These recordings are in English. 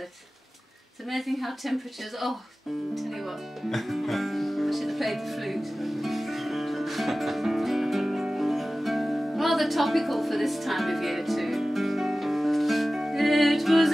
closet. It's amazing how temperatures. Oh, tell you what. I should have played the flute. Rather topical for this time of year, too. It was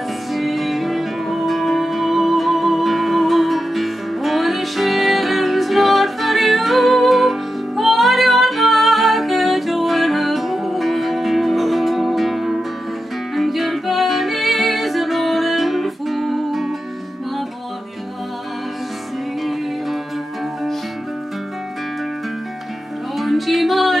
Jimai.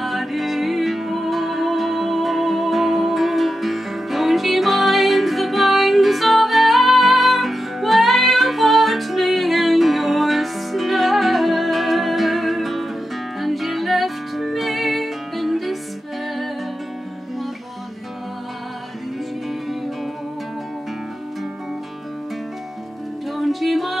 Shema.